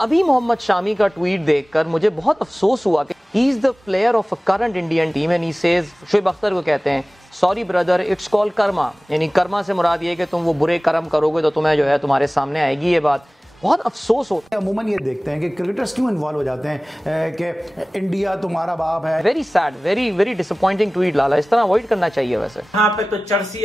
अभी मोहम्मद शामी का ट्वीट देखकर मुझे बहुत अफसोस हुआ कि he is the player of a current Indian team and he says Shoaib Akhtar को कहते हैं sorry brother it's call karma यानी कर्मा से मुराद ये कि तुम वो बुरे कर्म करोगे तो तुम्हें जो है तुम्हारे सामने आएगी ये बात। बहुत अफसोस होता है अमूमन ये देखते हैं कि क्रिकेटर्स क्यों इन्वॉल्व हो जाते हैं कि इंडिया तुम्हारा बाप है। Very sad very very disappointing tweet Lala. इस तरह अवॉइड करना चाहिए वैसे। यहाँ पे तो चरसी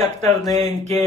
अख्तर ने इनके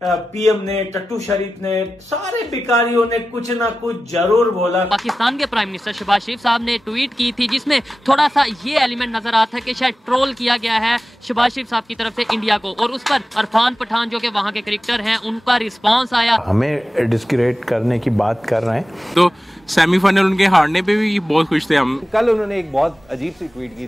पीएम ने टट्टू शरीफ ने सारे भिकारियों ने कुछ ना कुछ ज़रूर बोला। पाकिस्तान के प्राइम मिनिस्टर शहबाज शरीफ साहब ने ट्वीट की थी जिसमें थोड़ा सा ये एलिमेंट नज़र आता है कि शायद ट्रोल किया गया है शहबाज शरीफ साहब की तरफ़ से इंडिया को। और उस पर अरफान पठान जो कि वहाँ के क्रिकेटर हैं उनका रिस्पॉन्स आया। हमें डिस्क्रेट करने की बात कर रहे हैं। तो सेमीफाइनल उनके हारने पे भी बहुत खुश थे हम। कल उन्होंने एक बहुत अजीब सी ट्वीट की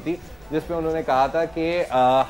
थी जिसमें उन्होंने कहा था कि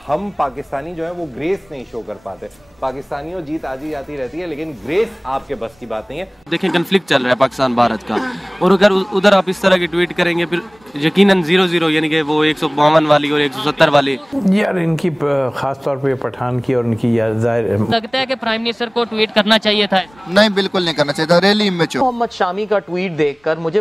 हम पाकिस्तानी जो है वो ग्रेस नहीं शो कर पाते। पाकिस्तानियों जीत आज ही जाती रहती है लेकिन ग्रेस आपके बस की बात नहीं है। देखें कन्फ्लिक्ट चल रहा है पाकिस्तान भारत का। और अगर उधर आप इस तरह की ट्वीट करेंगे फिर यकीनन ज़ीरो ज़ीरो यानी कि वो एक वाली और एक सौ सत्तर वाली। यार इनकी खास तौर पे पठान की और इनकी ज़ाहिर लगता है कि प्राइम मिनिस्टर को ट्वीट करना चाहिए था। नहीं बिल्कुल नहीं करना चाहिए था रैली में मोहम्मद शामी का ट्वीट देखकर मुझे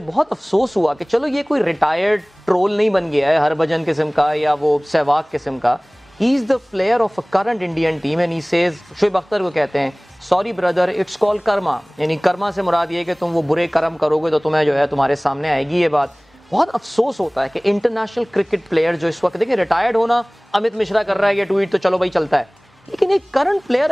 बहुत अफसोस हुआ कि चलो ये कोई रिटायर्ड ट्रोल नहीं बन गया है, हरभजन किस्म का या वो सहवाग किस्म का। He is the player of a current Indian team and he says Shoaib Akhtar को कहते हैं sorry brother it's call karma यानी कर्मा से मुराद ये कि तुम वो बुरे कर्म करोगे तो तुम्हें जो है तुम्हारे सामने आएगी ये बात। बहुत अफसोस होता है कि इंटरनेशनल क्रिकेट प्लेयर जो इस वक्त देखिए रिटायर्ड होना, अमित मिश्रा कर रहा है, ये ट्वीट तो चलो भाई चलता है। लेकिन एक करंट प्लेयर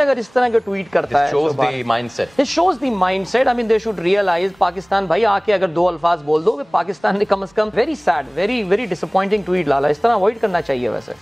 अगर इस तरह के ट्वीट करता है shows the mindset it shows the mindset I mean they should realise Pakistan भाई आके अगर दो अल्फाज बोल दो पाकिस्तान ने कम से कम very sad very very disappointing tweet Lala इस तरह अवॉइड करना चाहिए वैसे।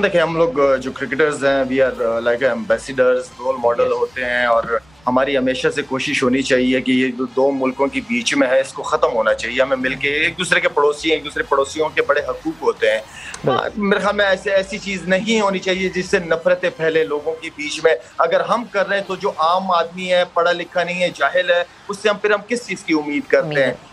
देखिए हम लोग जो क्रिकेटर्स हैं we are like ambassadors role model होते हैं और हमारी हमेशा से कोशिश होनी चाहिए कि ये दो मुल्कों के बीच में है इसको ख़त्म होना चाहिए। हमें मिलके एक दूसरे के पड़ोसी एक दूसरे पड़ोसियों के बड़े हकूक होते हैं। मेरे ख्याल में ऐसे ऐसी चीज़ नहीं होनी चाहिए जिससे नफरतें फैले लोगों के बीच में। अगर हम कर रहे हैं तो जो आम आदमी है पढ़ा लिखा नहीं है जाहिल है उससे हम फिर हम किस चीज़ की उम्मीद करते हैं।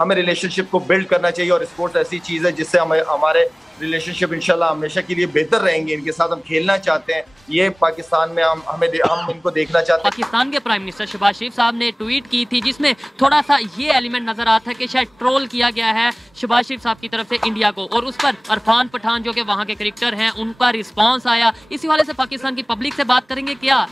हमें रिलेशनशिप को बिल्ड करना चाहिए और स्पोर्ट्स ऐसी चीज़ है जिससे हमें, हमारे रिलेशनशिप इंशाल्लाह हमेशा के लिए बेहतर रहेंगे, इनके साथ हम खेलना चाहते हैं। ये पाकिस्तान में हम, हमें हम इनको देखना चाहते हैं। पाकिस्तान के प्राइम मिनिस्टर शहबाज शरीफ साहब ने ट्वीट की थी जिसमें थोड़ा सा ये एलिमेंट नज़र आता है कि शायद ट्रोल किया गया है शहबाज शरीफ साहब की तरफ़ से इंडिया को। और उस पर अरफान पठान जो कि वहाँ के क्रिकेटर हैं, उनका रिस्पॉन्स आया। इसी वाले से पाकिस्तान की पब्लिक से बात करेंगे, क्या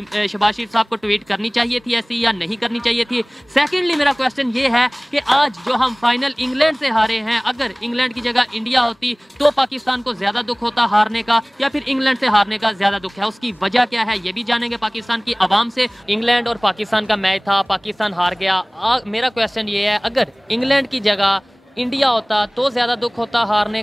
शहबाज शरीफ साहब को ट्वीट करनी चाहिए थी ऐसी या नहीं करनी चाहिए थी? सेकेंडली मेरा क्वेश्चन ये है कि आज जो हम फाइनल इंग्लैंड से हारे हैं। अगर इंग्लैंड की जगह इंडिया होती तो पाकिस्तान को ज़्यादा दुख होता हारने का या फिर इंग्लैंड से हारने का ज़्यादा दुख है। उसकी वजह क्या है ये भी जानेंगे पाकिस्तान की आवाम से। इंग्लैंड और पाकिस्तान का मैच था पाकिस्तान हार गया। आ, मेरा क्वेश्चन ये है अगर इंग्लैंड की जगह इंडिया होता तो ज़्यादा दुख होता हारने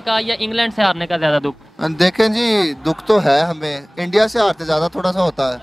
का या इंग्लैंड से हारने का ज़्यादा दुख? देखें जी दुख तो है हमें। इंडिया से हारते ज़्यादा थोड़ा सा होता है।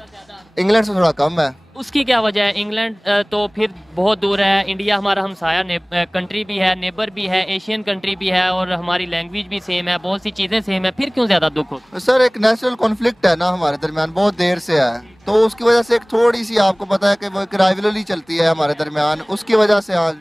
इंग्लैंड से थोड़ा कम है। उसकी क्या वजह है? इंग्लैंड तो फिर बहुत दूर है। इंडिया हमारा हमसाया कंट्री भी है नेबर भी है एशियन कंट्री भी है और हमारी लैंग्वेज भी सेम है, बहुत सी चीज़ें सेम है। फिर क्यों ज़्यादा दुख हो? सर एक नेशनल कॉन्फ्लिक्ट है ना हमारे दरमियान, बहुत देर से है। तो उसकी वजह से एक थोड़ी सी आपको पता है कि वो एक राइवलरी चलती है हमारे दरमियान, उसकी वजह से हाँ